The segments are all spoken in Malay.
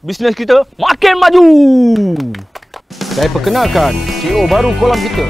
bisnes kita makin maju. Saya perkenalkan CEO baru kolam kita.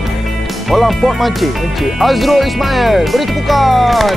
Kolam Port Mancing, Encik Azrul Ismail. Beri tepukan.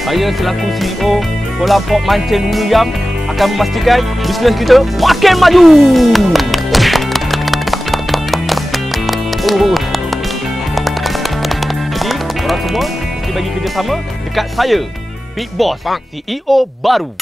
Saya selaku CEO Kolam Port Mancing Hulu Yam akan memastikan bisnes kita makin maju. Oh, Jadi, korang semua mesti bagi kerjasama dekat saya, Big Boss, CEO baru.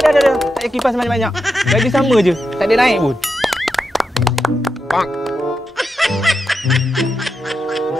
Dah, dah, dah, dah. Tak payah kipas banyak-banyak. Gaji sama je. Tak ada naik pun.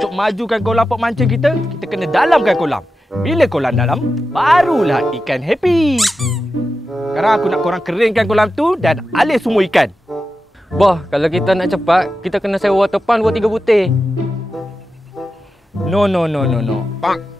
Untuk majukan kolam pok mancing kita, kita kena dalamkan kolam. Bila kolam dalam, barulah ikan happy. Sekarang aku nak korang keringkan kolam tu dan alih semua ikan. Bah, kalau kita nak cepat, kita kena sewa water pump 2-3 butir. No, no, no, no, no.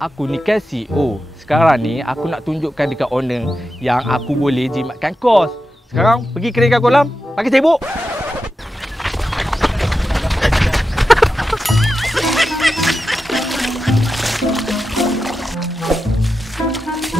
Aku ni kan CEO. Sekarang ni aku nak tunjukkan dekat owner yang aku boleh jimatkan kos. Sekarang pergi keringkan kolam, pakai cebok.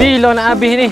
Bila nak habis ni?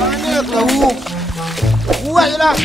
mana aku tahu? Buat je lah.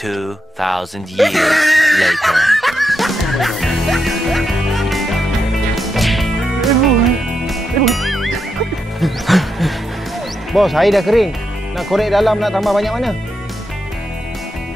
Two thousand years later. Bos, air dah kering. Nak korek dalam nak tambah banyak mana?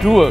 Dua.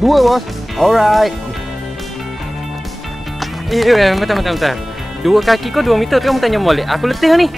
Dua, bos. Alright. Eh, eh, bentar, bentar, bentar. Dua kaki kau 2 meter tu kamu tanya molek. Aku letih ni.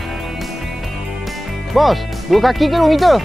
Bos, dua kaki ke dua meter?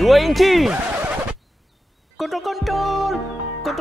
Dua inci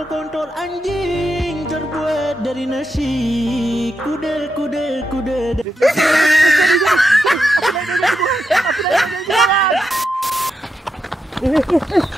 kau kontol anjing terbuat dari nasi. Kuda kuda kuda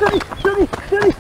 sorry sorry sorry.